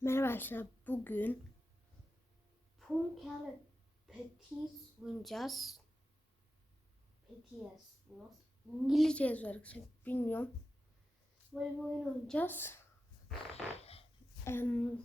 Merhaba arkadaşlar. Bugün Punker Petis oynayacağız. Petis. İngilizce yazıyor arkadaşlar. Bilmiyorum. Böyle bir oyun oynayacağız. Em,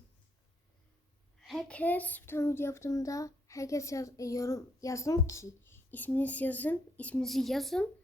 herkes tane video yaptığımda herkes yaz, e, yorum yazın ki isminizi yazın. isminizi yazın.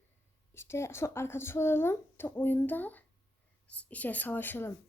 İşte sonra arkadaş olalım. Tam oyunda işte savaşalım.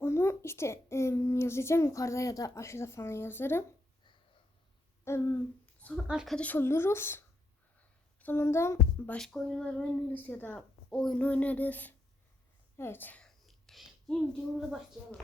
Onu işte em, yazacağım yukarıda ya da aşağıda falan yazarım. Em, sonra arkadaş oluruz. Sonra da başka oyunlar oynarız ya da oyun oynarız. Evet. Şimdi videomuza başlayalım.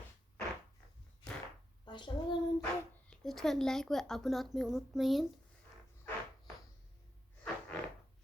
Başlamadan önce lütfen like ve abone atmayı unutmayın.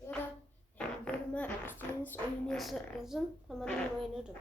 Ya da yoruma istediğiniz oyunu yaz- yazın. Onu oynarım.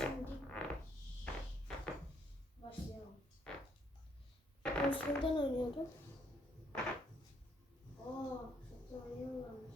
Şimdi başlayalım. Konsoldan oynuyordum. Aa, çok da oynuyorlarmış.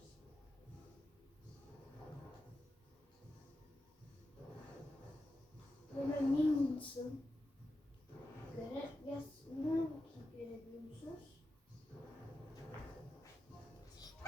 Böyle Minions'ın göre yazını ki görebiliyor musunuz?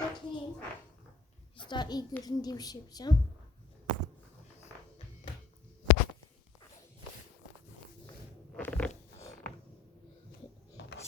Bekleyin. Biz daha iyi görün diye bir şey yapacağım.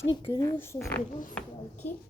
Şimdi görüyorsunuz görüyorsunuz belki.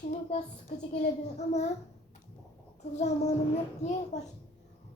Şimdi biraz sıkıcı gelebilir ama çok zamanım yok diye baş,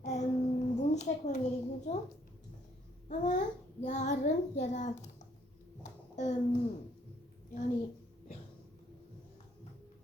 em, bunu çekmem gerekiyordu. Ama yarın ya da em, yani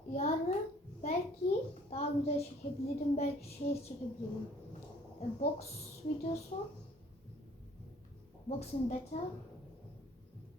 yarın belki daha güzel çekebilirim. Belki şey çekebilirim. E, box videosu. Boxing beta.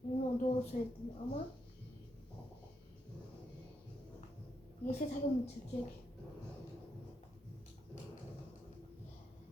Bunu doğru söyledim ama. Yeşil takım bitirecek.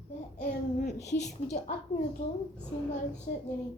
Ve em, hiç video atmıyordum. Çünkü arkadaşlar yani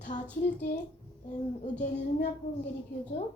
tatilde em, ödevlerimi yapmam gerekiyordu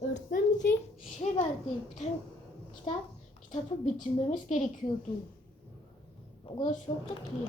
öğretmen bize şey verdi. Bir tane kitap, kitabı bitirmemiz gerekiyordu. O kadar şoktu ki.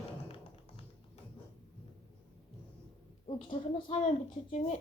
O kitabı nasıl hemen bitireceğimi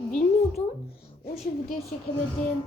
bilmiyordum. O için video çekemedim.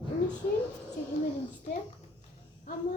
Onun için çekemedim işte. Ama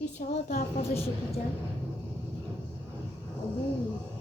inşallah daha fazla çekeceğim. Oo.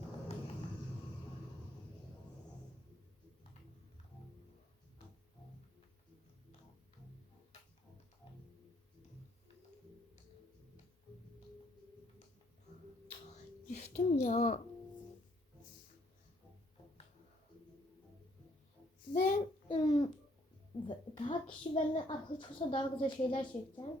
Kişi benimle arkadaş olsa daha güzel şeyler çekeceğim.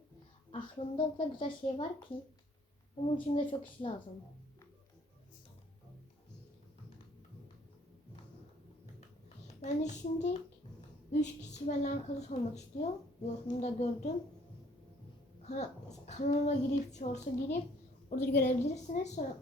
Aklımda o kadar güzel şey var ki. Onun için de çok kişi lazım. Ben de şimdi 3 kişi benimle arkadaş olmak istiyor. Yorumda gördüm. Kana- kanalıma girip şorsa girip orada görebilirsiniz. Sonra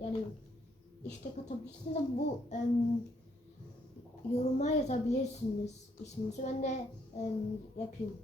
yani işte katabilirsiniz. Bu em, yoruma yazabilirsiniz isminizi. Ben de em, yapayım.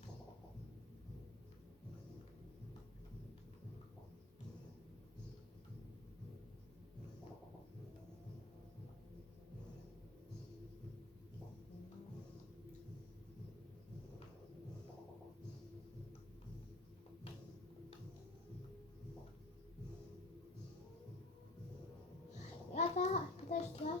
Arkadaşlar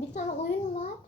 bir tane oyun var.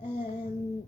Em,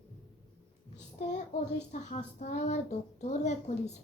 işte orada işte hastalar var, doktor ve polis.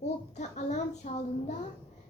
O alarm çaldığında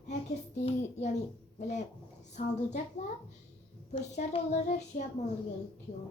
herkes değil yani böyle saldıracaklar. Polisler de onlara şey yapmaları gerekiyor.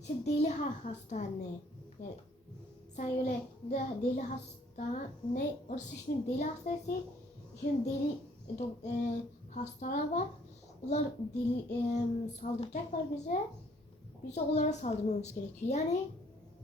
İşte deli ha hastane. Yani sen öyle de, deli hastane, orası şimdi deli hastanesi, şimdi deli do- e, hastalar var. Onlar deli, e, saldıracaklar bize. Biz de onlara saldırmamız gerekiyor. Yani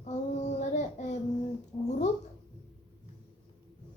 onları e, vurup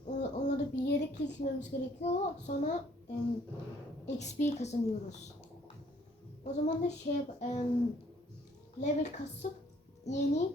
on- onları bir yere kilitlememiz gerekiyor. Sonra em, XP kazanıyoruz. O zaman da şey em, level kasıp yeni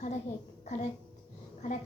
karakter karakter karak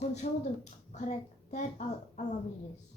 konuşamadım karakter al, alabiliriz.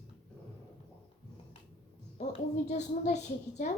O, o videosunu da çekeceğim.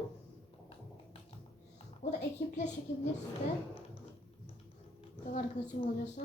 O da ekiple çekebiliriz de. Çok arkadaşım olursa.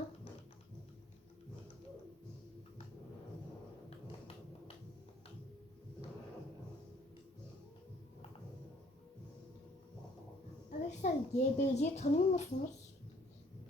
Arkadaşlar GBC tanıyor musunuz?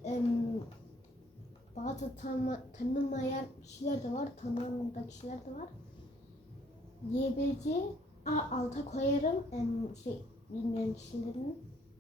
Em, bazı tanıma, tanınmayan kişiler de var, tanınan kişiler de var. YBC a, alta koyarım em, şey bilmeyen kişilerin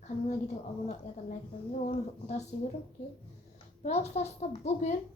kanalına gidip abone ya da like atabilirim. Onu o kadar seviyorum ki. Brawl Stars'ta bugün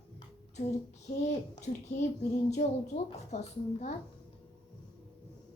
Türkiye Türkiye birinci olduğu kupasında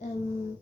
em,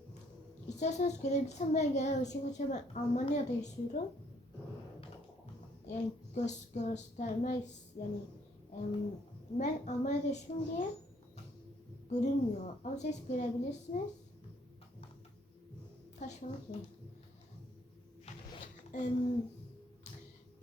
isterseniz görebilirsem ben genel çünkü ben Almanya'da yaşıyorum. Yani göz göstermez yani em, ben Almanya'da yaşıyorum diye görünmüyor. Ama siz görebilirsiniz. Kaçmalı ki.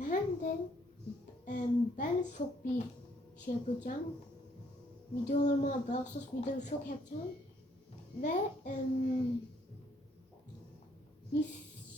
Ben de ben çok bir şey yapacağım. Videolarıma Brawl Stars videoları çok yapacağım. Ve biz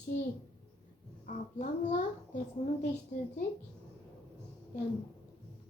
şey ablamla telefonu değiştirdik. Yani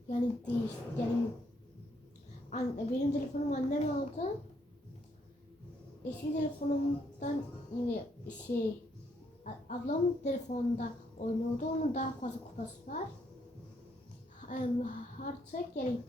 yani değiş yani an, benim telefonum annem aldı. Eski telefonumdan yine şey ablamın telefonunda oynuyordu. Onun daha fazla kupası var. Artık yani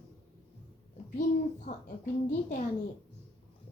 bin, bin değil de yani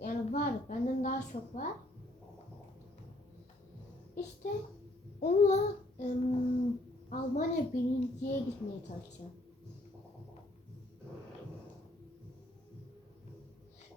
yani var. Benden daha çok var. İşte onunla em, Almanya birinciye gitmeye çalışacağım.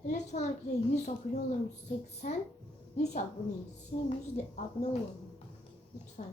Lütfen arkadaşlar 100 abone olun. 83 abone. Şimdi 100 de abone olun. Lütfen.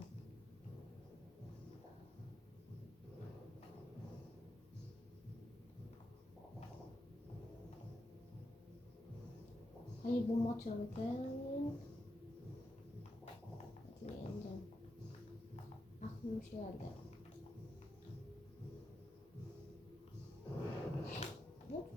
Hayır bu maç Hadi yeneceğim. Aklıma bir şey geldi. Yok.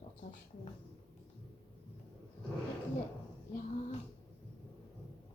Çok saçma. Bekle. Ya.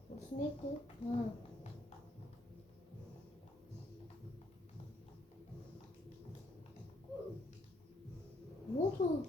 Burası neydi? Ha. Ne oldu?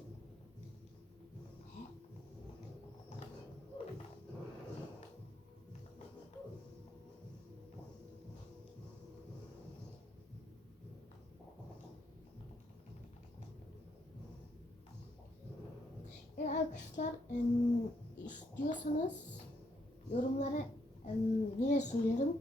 Evet arkadaşlar istiyorsanız yorumlara yine söylerim.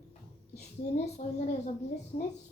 İstediğiniz oyunları yazabilirsiniz.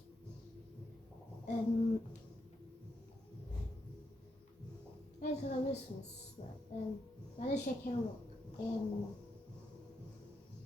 Evet yazabilirsiniz. Ben de şekerim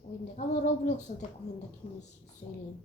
oyundaki ama Roblox'un tek oyundakini söyleyeyim.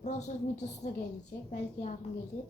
Stars videosu da gelecek. Belki yarın gelir.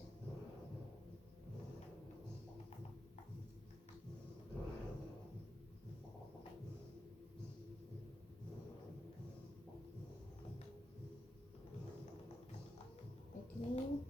Bekleyin.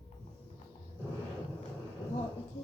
Aa. Bir dakika.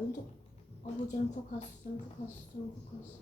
Öldüm. Abi canım çok az, canım çok az, canım çok az.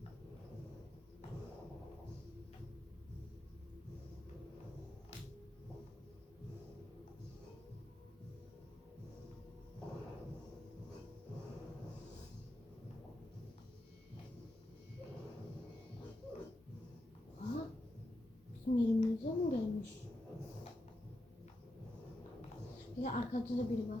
Bir de arkada da biri var.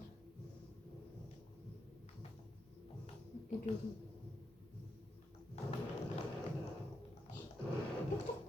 Gidiyorum. Alaka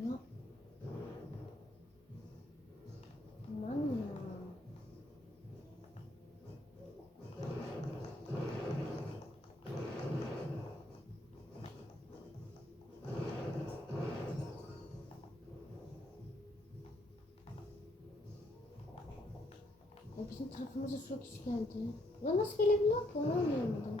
Ya tarafımıza çok kişi geldi. Ulan nasıl gelebiliyor ki onu anlayamadım.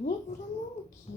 Niye vuramıyorum ki?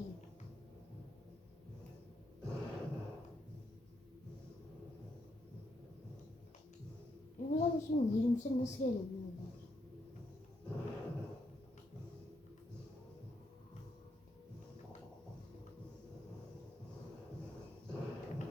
Ulan şimdi yerimize nasıl gelebiliyorlar?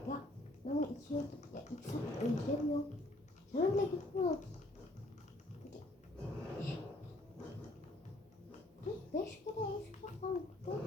Ya ben bunu iki, ya iki saat öldüremiyorum. Canım bile gitmiyor. Beş, beş kere, üç kere falan vurdum.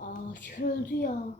Aa şükür öldü ya.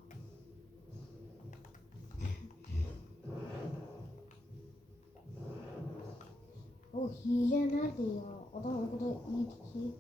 O hile nerede ya? Adam o kadar iyiydi ki.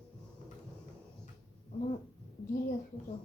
Adam dil yapıyordu.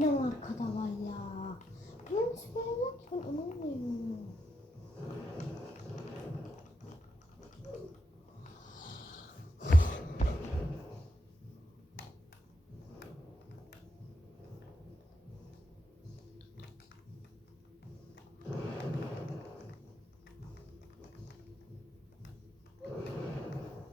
Yine o arkada var ya. Nasıl görevler ki ben onu anlayamıyorum.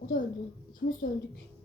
O öldü. İkimiz de öldük.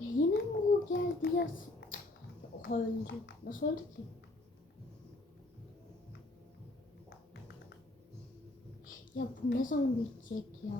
Ya yine mi o geldi ya? Öldü. Nasıl öldü ki? Ya bu ne zaman bitecek ya?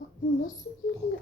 Bak bu nasıl geliyor?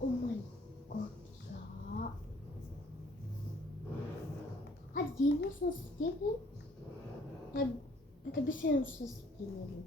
Oh my god ya. Hadi yeniyorsanız gelin. Ya de bir sene siz yenelim.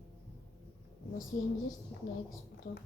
Nasıl yeneceğiz ki? Herkes burada.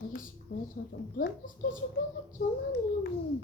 Herkes gitmeye çalışıyor. Bunları nasıl geçebiliyorlar ki onu anlayamıyorum.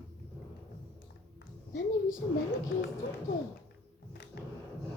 Ben de bilsem ben de kestim de.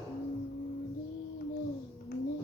Hmm, ne, ne?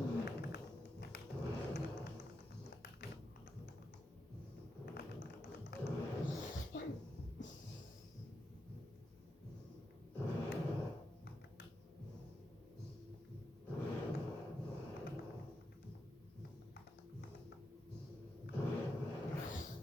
Yani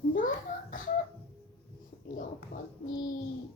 Ne alaka? Ya hadi.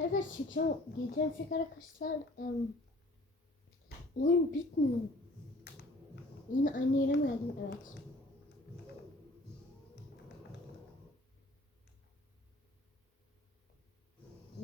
Evet çekeceğim. Geleceğim şeker arkadaşlar. em, oyun bitmiyor. Yine aynı yere mi geldim? Evet.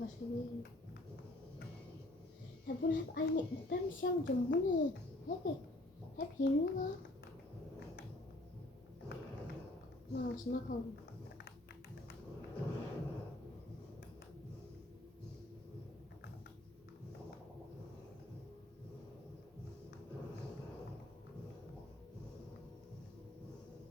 Başka bir yere. Ya bunu hep aynı. Ben bir şey yapacağım. Bu ne? Hep, hep yeniyorlar. Lan altında kaldım.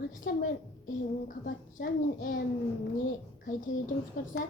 Arkadaşlar ben e, kapatacağım. Yine, e, yine kayıta gireceğim arkadaşlar.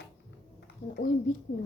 Yani oyun bitmiyor.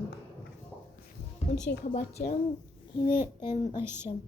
Onun için kapatacağım. Yine e, açacağım.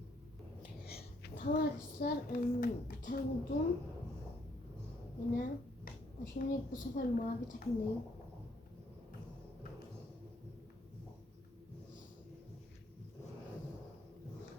Tamam arkadaşlar. E, tane buldum. Yine. Şimdi bu sefer mavi takımdayım.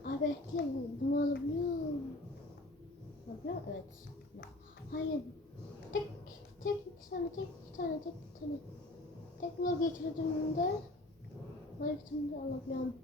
Abi bekle bu- bunu alabiliyor muyum? Alabiliyor? Evet. Hayır. Tek tek iki tane tek iki tane tek bir tane. Tek blok getirdiğimde marketimde alabiliyorum.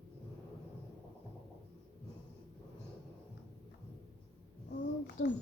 Aldım.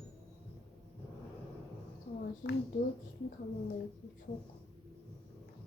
Tamam şimdi dört üstünü kalmam gerekiyor. Çok.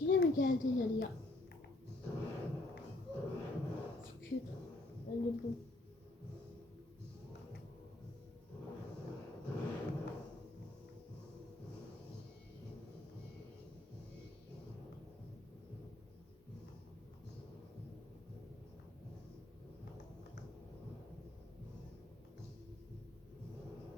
Yine mi geldiler ya? Şükür. Öldürdüm.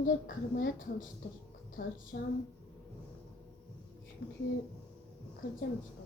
Bunları kırmaya çalıştır, çalışacağım. Çünkü kıracağım işte.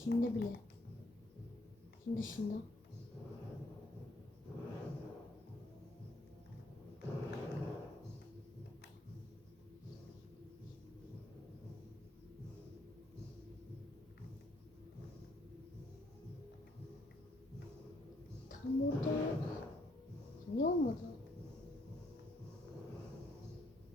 İşinde bile. Şimdi dışında.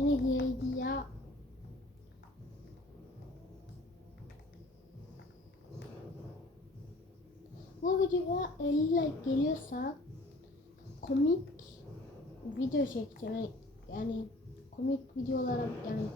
Yine geldi ya. Bu videoya 50 like geliyorsa komik video çekeceğim. Yani, komik videolara yani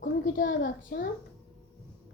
komik videolara bakacağım.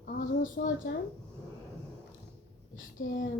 Ağzıma su alacağım. İşte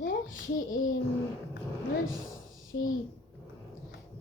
ve şey ve şey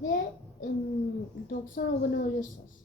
ve 90 abone oluyorsunuz.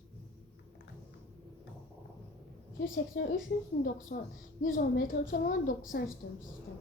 Çünkü 83 müsün 90 100 olmaya çalışıyorum ama 90 istiyorum sizden.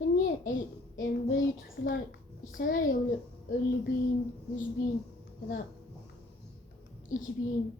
Ve niye el, em, böyle youtuberlar isterler ya böyle 50 bin, 100 bin ya da 2000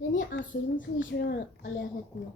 Ve niye az söylüyorum çünkü hiçbir zaman alakası etmiyor.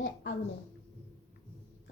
Ve abone.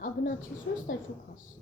Abone atıyorsunuz da çok az.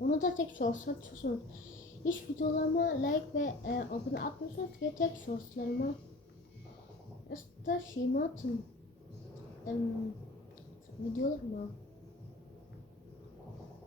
Onu da tek shorts atıyorsunuz. Hiç videolarıma like ve e, abone atmıyorsunuz ki tek shortslarıma aslında şeyimi atın. Em, videolarıma.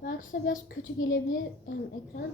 Belki biraz kötü gelebilir em, ekran.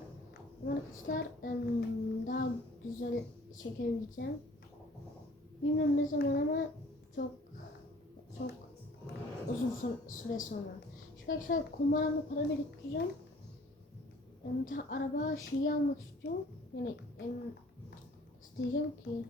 Arkadaşlar daha güzel çekebileceğim. Bilmiyorum ne zaman ama çok çok uzun sü- süre sonra. Çünkü arkadaşlar kumbaramda para biriktiriyorum. Em, Bir tane araba şeyi almak istiyorum. Yani em, nasıl diyeceğim ki?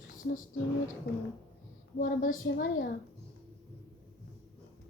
Şurası nasıl diyeyim bunu. Bu arabada şey var ya.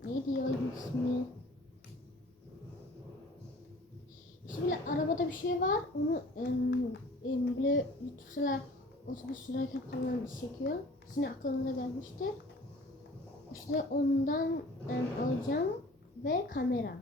Neydi ya ismi? İşte böyle arabada bir şey var. Onu em, em, böyle YouTube'da otobüs sürerken falan çekiyor. Sizin aklınıza gelmiştir. İşte ondan em, alacağım ve kamera.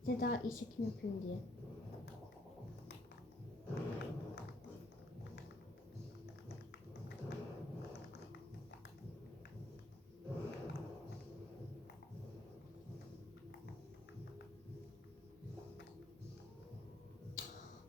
Size daha iyi çekim yapayım diye.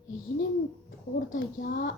Ya yine mi orada ya?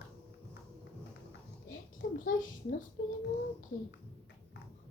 İş nasıl bilemiyorum ki?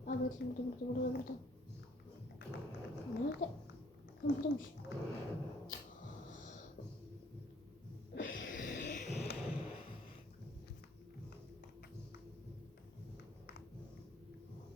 Aa bekle burada burada burada burada. Nerede? Buradaymış.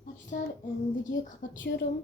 Arkadaşlar videoyu kapatıyorum.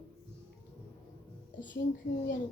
Çünkü yani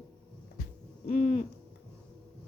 hmm,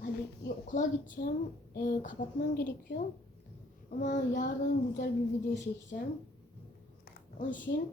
hadi okula gideceğim. e, kapatmam gerekiyor. Ama yarın güzel bir video çekeceğim. Onun için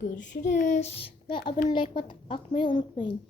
görüşürüz. Ve abone like at- atmayı unutmayın.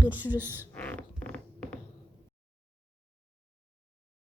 Görüşürüz.